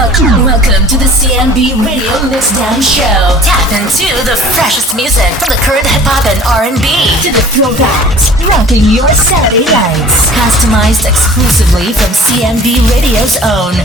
Welcome, welcome to the CMB Radio Mixdown Show. Tap into the freshest music from the current hip hop and R&B to the throwbacks, rocking your Saturday nights. Customized exclusively from CMB Radio's own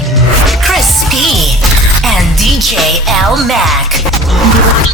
Chris P and DJ L Mac.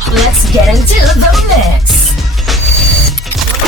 Let's get into the mix.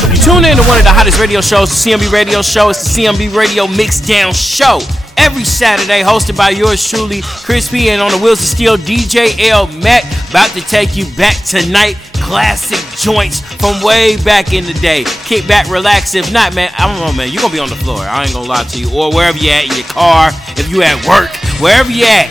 You tune in to one of the hottest radio shows, the CMB Radio Show. It's the CMB Radio Mixdown Show every Saturday, hosted by yours truly, Chris P, and on the wheels of steel, DJ L Mac, about to take you back tonight. Classic joints from way back in the day. Kick back, relax. If not, man, I don't know, man. You're gonna be on the floor. I ain't gonna lie to you. Or wherever you at in your car, if you at work, wherever you at.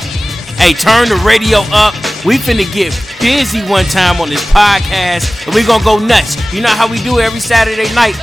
Hey, turn the radio up. We finna get busy one time on this podcast, and we gonna go nuts. You know how we do every Saturday night.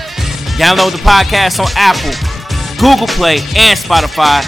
Download the podcast on Apple, Google Play, and Spotify,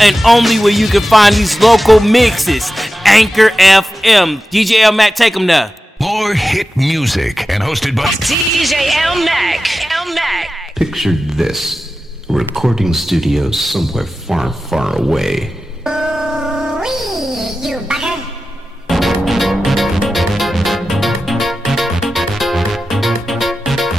and only where you can find these local mixes. Anchor FM. DJ L Mac, take them there. More hit music and hosted by DJ L Mac. L Mac. Picture this a recording studio somewhere far, far away.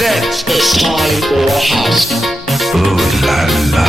Is? It's time for a house. Ooh la la.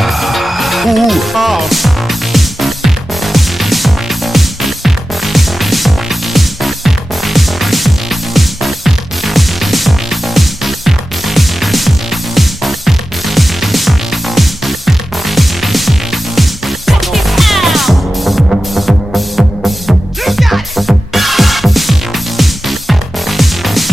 On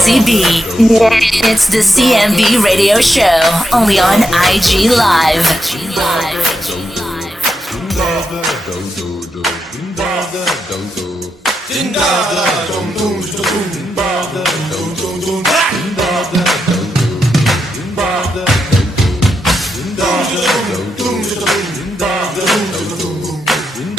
It's the CMB Radio Show, only on IG Live.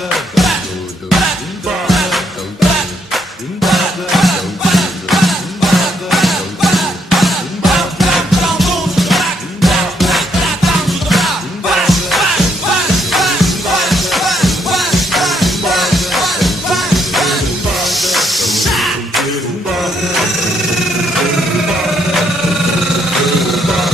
Your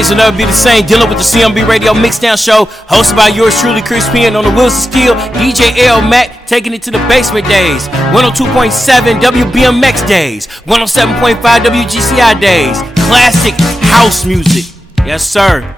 Saturdays will never be the same. Dealing with the CMB Radio Mixdown Show, hosted by yours truly, Chris P. And on the wheels of steel, DJ L. Mac, taking it to the basement days. 102.7 WBMX days. 107.5 WGCI days. Classic house music. Yes, sir.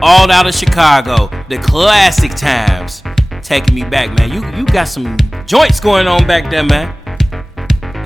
All out of Chicago. The classic times. Taking me back, man. You you got some joints going on back there, man.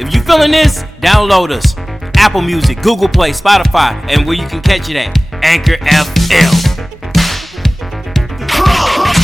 If you feeling this, download us. Apple Music, Google Play, Spotify, and where you can catch it at Anchor FM.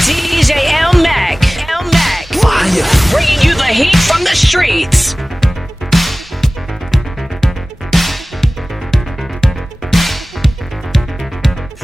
DJ L Mac. L Mac. Fire. Bringing you the heat from the streets.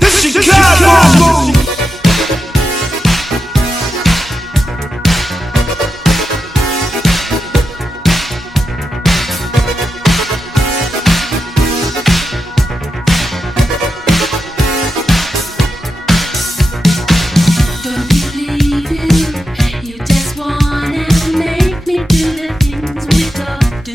This is Chicago. Chicago.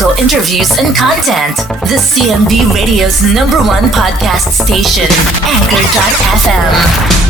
Local interviews and content. The CMB Radio's number one podcast station, Anchor.fm.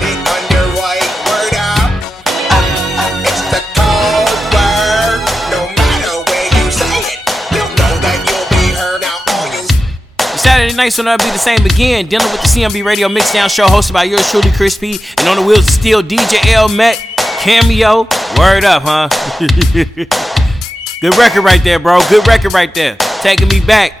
nights will be the same again. Dealing with the CMB Radio Mixdown Show, hosted by yours truly, Chris P, and on the wheels of steel, DJ L Mac cameo. Word up, huh? Good record right there, bro. Good record right there. Taking me back.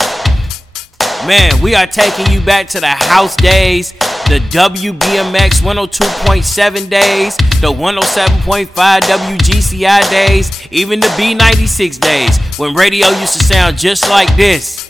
Man, we are taking you back to the house days, the WBMX 102.7 days, the 107.5 WGCI days, even the B96 days, when radio used to sound just like this.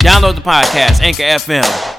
Download the podcast, Anchor FM.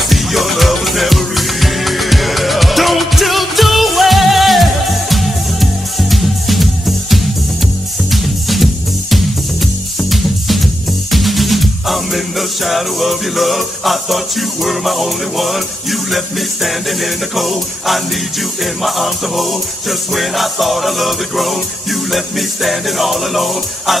Just when I thought I loved it grown, you left me standing all alone. I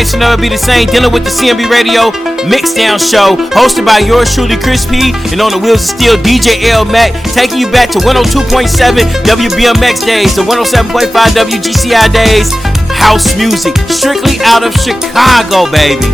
nights will never be the same. Dealing with the CMB Radio Mixdown Show, hosted by yours truly, Chris P, and on the wheels of steel, DJ L Mac, taking you back to 102.7 WBMX days, the 107.5 WGCI days. House music, strictly out of Chicago, baby.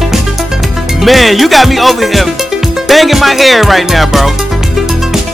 Man, you got me over here banging my hair right now, bro.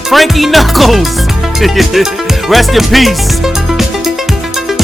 Frankie Knuckles. Rest in peace.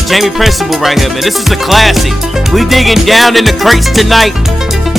Jamie Principle right here, man. This is a classic. We digging down in the crates tonight.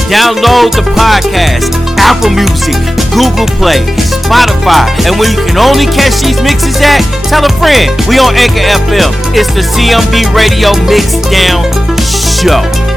Download the podcast, Apple Music, Google Play, Spotify. And where you can only catch these mixes at, tell a friend. We on Anchor FM. It's the CMB Radio Mix Down Show.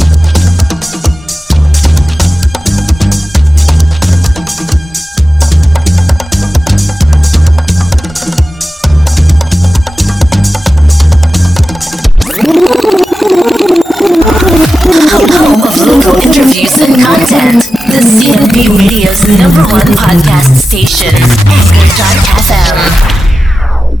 Anchor.fm.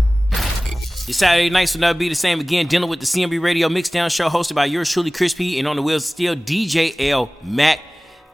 Your Saturday nights will never be the same again. Dealing with the CMB Radio Mixdown Show, hosted by yours truly, Chris P, and on the wheels still DJ L Mac,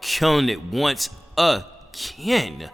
killing it once again.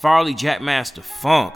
Farley Jackmaster Funk,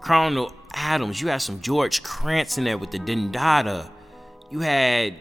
Chrono Adams. You had some George Kranz in there with the Din Daa Daa. You had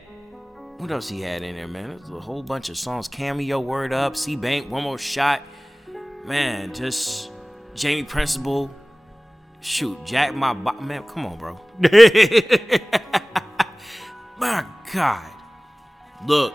what else he had in there, man? There's a whole bunch of songs. Cameo, Word Up, C Bank, One More Shot. Man, just Jamie Principle. Shoot, Jack my bo- man, come on, bro. my God. Look,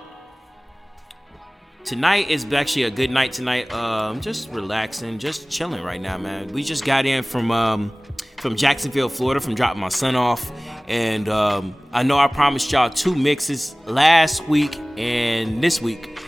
tonight is actually a good night tonight. Um, just relaxing, just chilling right now, man. We just got in from um from Jacksonville, Florida, from dropping my son off, and um, I know I promised y'all two mixes last week and this week.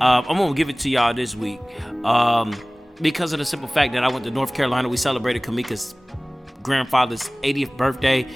Um, I'm gonna give it to y'all this week um, because of the simple fact that I went to North Carolina. We celebrated Kamika's grandfather's 80th birthday,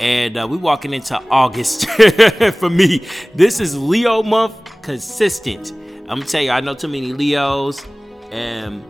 and uh, we walking into August. For me, this is Leo month consistent. I'm gonna tell you, I know too many Leos, and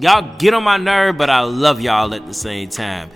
y'all get on my nerve, but I love y'all at the same time.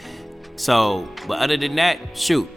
So, but other than that, shoot,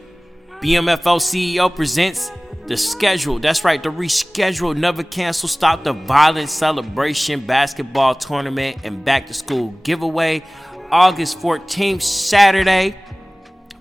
BMFO CEO presents the schedule. That's right, the reschedule, never cancel, stop the violent celebration basketball tournament and back to school giveaway. August 14th, Saturday.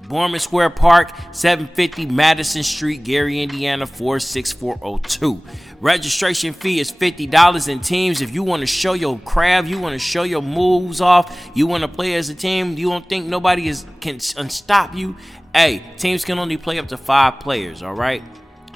Borman Square Park, 750 Madison Street, Gary, Indiana 46402. Registration fee is $50 in teams. If you want to show your craft, you want to show your moves off, you want to play as a team, you don't think nobody is can stop you. Hey, teams can only play up to five players, all right?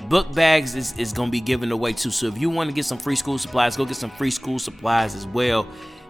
Book bags is, is going to be given away too. So if you want to get some free school supplies, go get some free school supplies as well.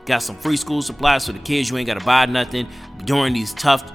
Got some free school supplies for the kids. You ain't got to buy nothing during these tough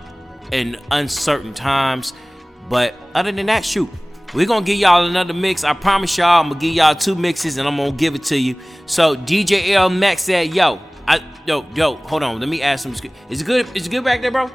and uncertain times. But other than that, shoot, we're gonna give y'all another mix. I promise y'all, I'm gonna give y'all two mixes and I'm gonna give it to you. So DJ L Mac said, "Yo, I yo yo, hold on, let me ask him. Is it good? Is it good back there, bro?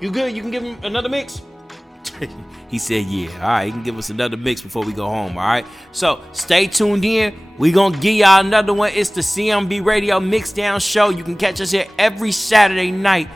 You good? You can give him another mix." he said, "Yeah, all right. He can give us another mix before we go home. All right. So stay tuned in. We gonna give y'all another one. It's the CMB Radio Mixdown Show. You can catch us here every Saturday night."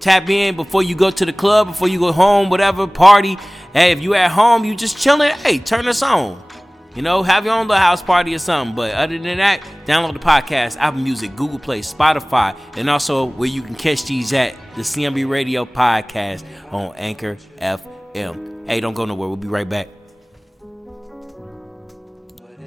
Tap in before you go to the club, before you go home, whatever party. Hey, if you at home, you just chilling. Hey, turn us on. You know, have your own little house party or something. But other than that, download the podcast, Apple Music, Google Play, Spotify, and also where you can catch these at the CMB Radio Podcast on Anchor FM. Hey, don't go nowhere. We'll be right back.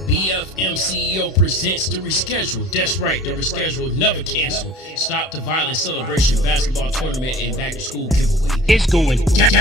BFM CEO presents the reschedule. That's right, the reschedule never canceled. Stop the violent celebration basketball tournament and back to school giveaway. It's going down.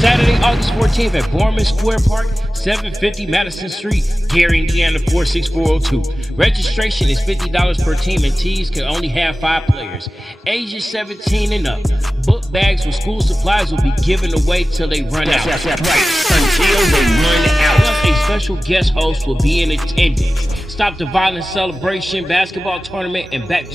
Saturday, August 14th at Borman Square Park, 750 Madison Street, Gary, Indiana 46402. Registration is $50 per team and teams can only have five players. Ages 17 and up. Book bags with school supplies will be given away till they run out. That's right, until they run out. Plus, a special guest host will be in attendance. Stop the violent celebration, basketball tournament, and back to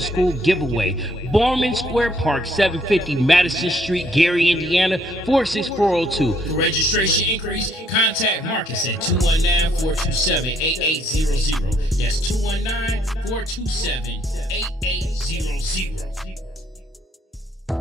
school giveaway. Borman Square Park, 750 Madison Street, Gary, Indiana, 46402. For registration increase, contact Marcus at 219 427 8800. That's 219 427 8800.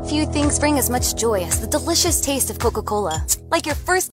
Few things bring as much joy as the delicious taste of Coca Cola. Like your first